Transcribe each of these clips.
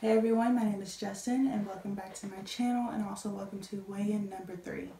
Hey everyone, my name is Justyn and welcome back to my channel and also welcome to weigh-in number three.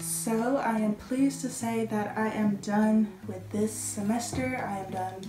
So I am pleased to say that I am done with this semester. I am done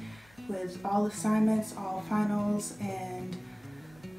with all assignments, all finals, and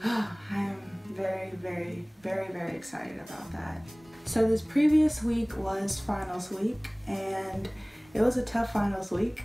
I am very, very, very, very excited about that. So this previous week was finals week and it was a tough finals week.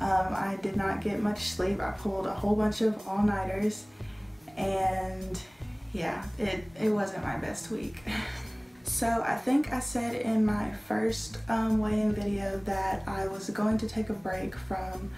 Um, I did not get much sleep. I pulled a whole bunch of all-nighters and yeah, it, it wasn't my best week. so I think I said in my first um, weigh-in video that I was going to take a break from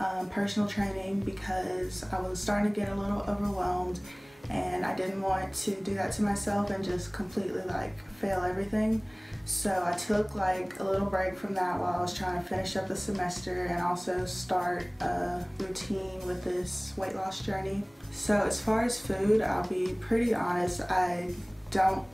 um, personal training because I was starting to get a little overwhelmed and I didn't want to do that to myself and just completely like fail everything. So I took like a little break from that while I was trying to finish up the semester and also start a routine with this weight loss journey. So as far as food, I'll be pretty honest, I don't,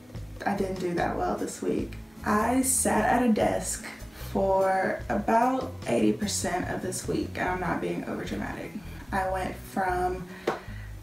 I didn't do that well this week. I sat at a desk for about 80% of this week, and I'm not being over dramatic. I went from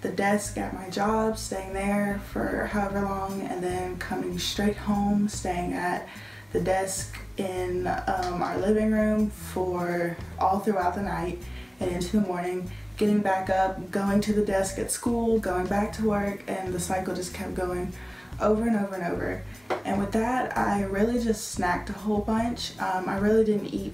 the desk at my job, staying there for however long, and then coming straight home, staying at the desk in um, our living room for all throughout the night and into the morning, getting back up, going to the desk at school, going back to work, and the cycle just kept going over and over and over. And with that, I really just snacked a whole bunch. Um, I really didn't eat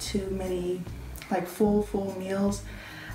too many like full, full meals.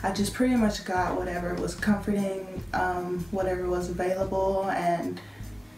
I just pretty much got whatever was comforting, um, whatever was available, and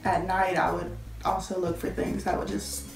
at night I would also look for things that would just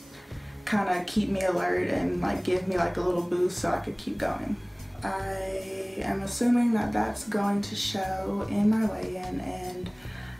kind of keep me alert and like give me like a little boost so I could keep going. I am assuming that that's going to show in my weigh-in and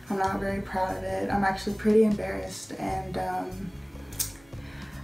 I'm not very proud of it. I'm actually pretty embarrassed and um,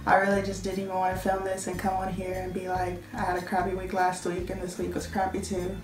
I really just didn't even want to film this and come on here and be like, I had a crappy week last week and this week was crappy too.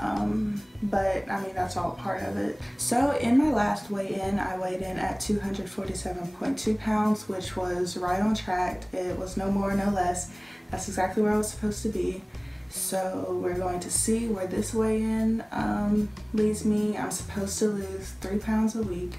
Um, but I mean, that's all part of it. So in my last weigh-in, I weighed in at 247.2 pounds, which was right on track. It was no more, no less. That's exactly where I was supposed to be. So we're going to see where this weigh-in um, leads me. I'm supposed to lose three pounds a week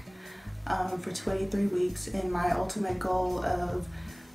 um, for 23 weeks and my ultimate goal of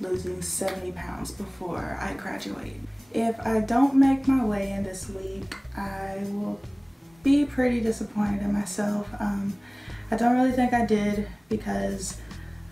losing 70 pounds before I graduate. If I don't make my weigh-in this week, I will be pretty disappointed in myself. Um, I don't really think I did because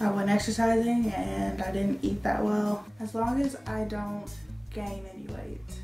I wasn't exercising and I didn't eat that well. As long as I don't gain any weight.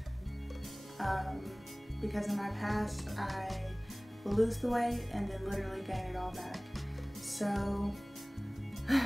Um, because in my past, I lose the weight and then literally gain it all back. So,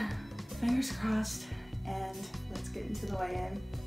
fingers crossed and let's get into the weigh-in.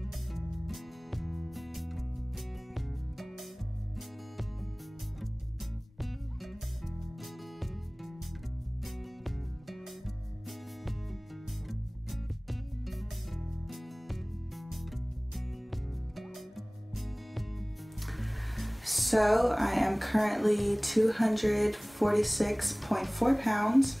So I am currently 246.4 pounds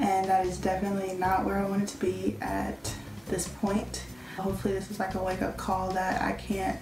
and that is definitely not where I wanted to be at this point. Hopefully this is like a wake-up call that I can't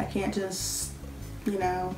I can't just you know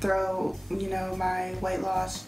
throw you know my weight loss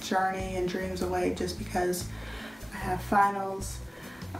journey and dreams away just because I have finals.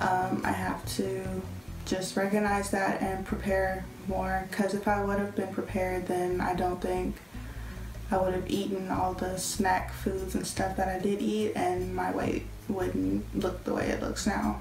Um, I have to just recognize that and prepare more because if I would have been prepared then I don't think I would have eaten all the snack foods and stuff that I did eat and my weight wouldn't look the way it looks now.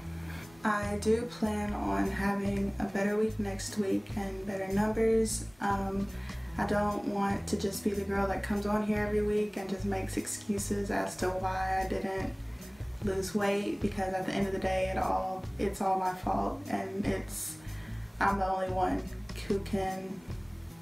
I do plan on having a better week next week and better numbers. Um, I don't want to just be the girl that comes on here every week and just makes excuses as to why I didn't lose weight because at the end of the day it all it's all my fault and it's I'm the only one who can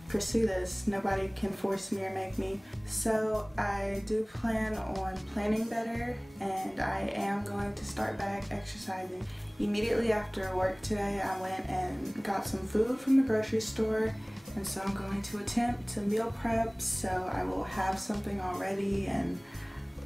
pursue this. Nobody can force me or make me. So I do plan on planning better and I am going to start back exercising. Immediately after work today, I went and got some food from the grocery store and so I'm going to attempt to meal prep so I will have something already and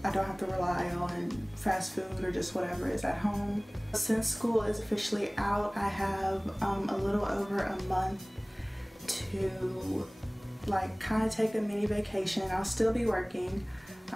I don't have to rely on fast food or just whatever is at home. Since school is officially out, I have um, a little over a month to like kind of take a mini vacation. I'll still be working,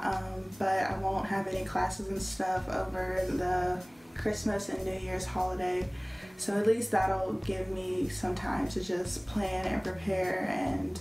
um, but I won't have any classes and stuff over the Christmas and New Year's holiday. So at least that'll give me some time to just plan and prepare and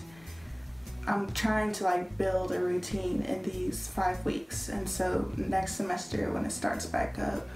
I'm trying to like build a routine in these five weeks and so next semester when it starts back up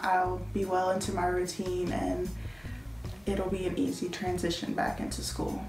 I'll be well into my routine and it'll be an easy transition back into school.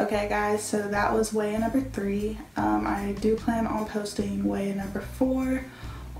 Okay guys, so that was weigh-in number three. Um, I do plan on posting weigh-in number four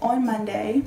on Monday.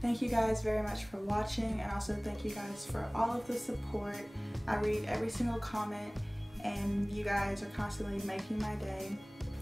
Thank you guys very much for watching and also thank you guys for all of the support. I read every single comment and you guys are constantly making my day.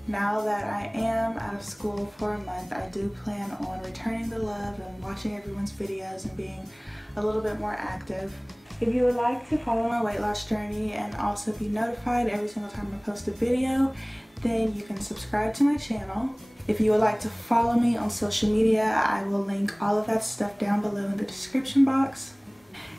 Now that I am out of school for a month, I do plan on returning the love and watching everyone's videos and being a little bit more active. If you would like to follow my weight loss journey and also be notified every single time I post a video, then you can subscribe to my channel. If you would like to follow me on social media, I will link all of that stuff down below in the description box.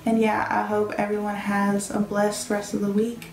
And yeah, I hope everyone has a blessed rest of the week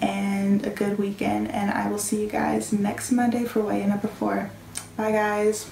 and a good weekend. And I will see you guys next Monday for weigh-in number four. Bye guys.